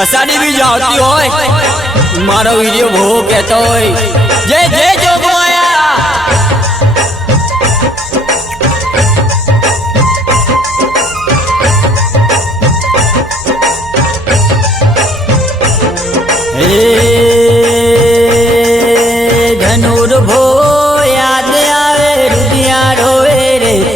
અષાઢી બીજ આવતી હોય મારો વિડીયો બહુ કહેતો હોય જય જય જોગમાયા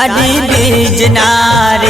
साड़ी बीजनार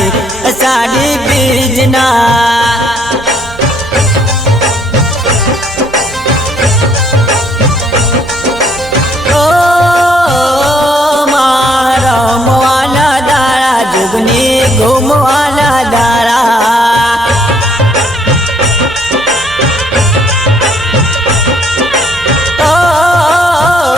साड़ी बीजनार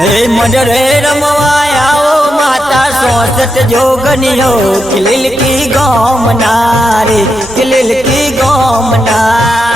હે મંડરે રમવાયાઓ માતા સોસત જોગનીઓ કિલિલ કી ગોમના રે કિલિલ કી ગોમના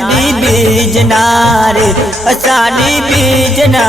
असाली बीजना रे साली बीजना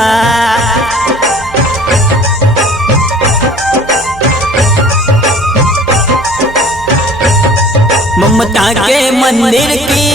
ममता के मंदिर की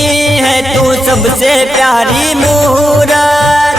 है तू तो सबसे प्यारी मूरत।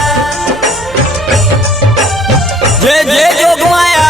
जय जय जोगमाया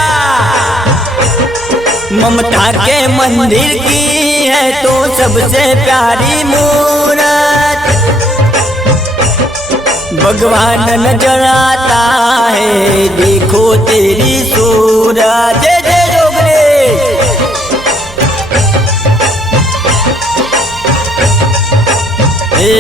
ममता के मंदिर की है तू तो सबसे प्यारी मूरत। भगवान नज़र आता है देखो तेरी सूरत। जय जोगरे ए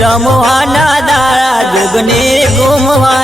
रमोहाना दारा जोगने गुमवा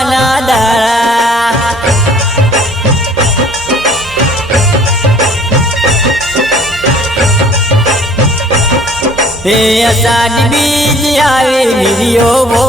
હે અષાઢ બીજ આવે નિરિયો બો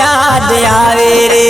યાદ આવે રે.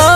ઓ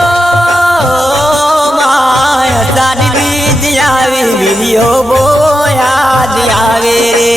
માય સાડી બીજ આવી વિડિયો બો યાદ આવે રે.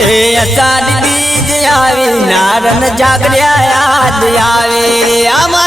એ સાડી બીજ આવી નારન જાગર્યા યાદ આવે રે. આમાં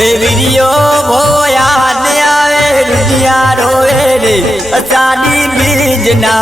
वीडियो भोया ने आवे रुदिया रोए रे असानी बीजना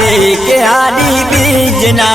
रे केहानी बीजना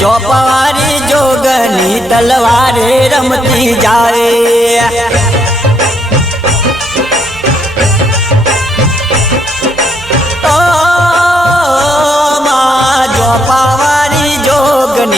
जो पवारी जोगनी तलवारे रमती जाए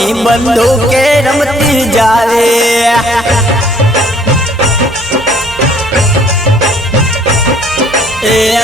में बंधो के रमती जावे।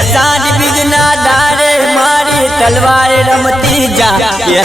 साड़ी दारे मारी तलवार रमती जा।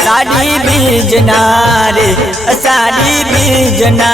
साड़ी बीजना रे साड़ी बीजना।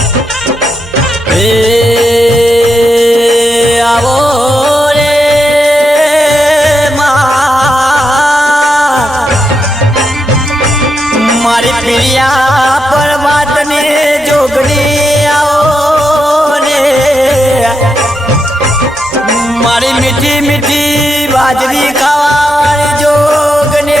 મીઠી મીઠી બાજરી ખાવાની જોગને.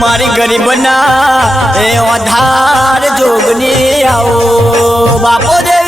મારી ગરીબના એ અધાર જોગની આવો. બાપો દેવે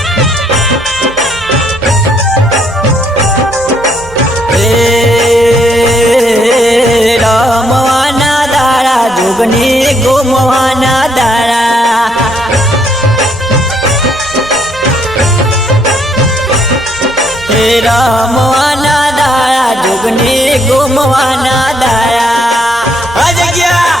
દાડા જોગની ગુમવાના દાડા આ જગ્યા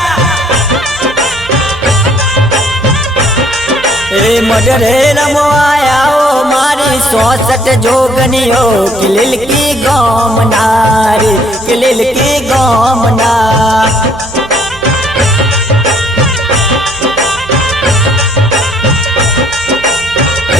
એ મડરે રમવાયાઓ મારી સોસઠ જોગનીઓ કિલિલ કી ગોમનારી કિલિલ કી ગોમના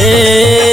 એ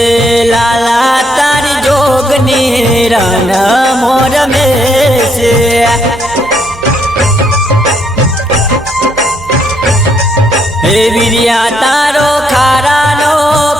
વીર્યા તારો ખારાનો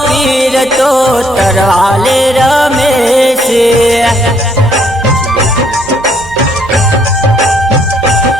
પીર તો તરવાલે રમેશ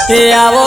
હે આવો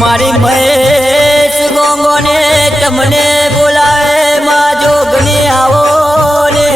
મારી મહેશ ગોંગોને તમને બોલાવે, માં જોગને આવો રે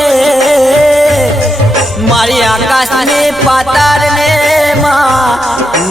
મારી આકાશની પાતારને માં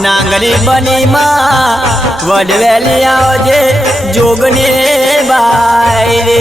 નાંગરી બની વડવેલી આવજે જોગને બાય રે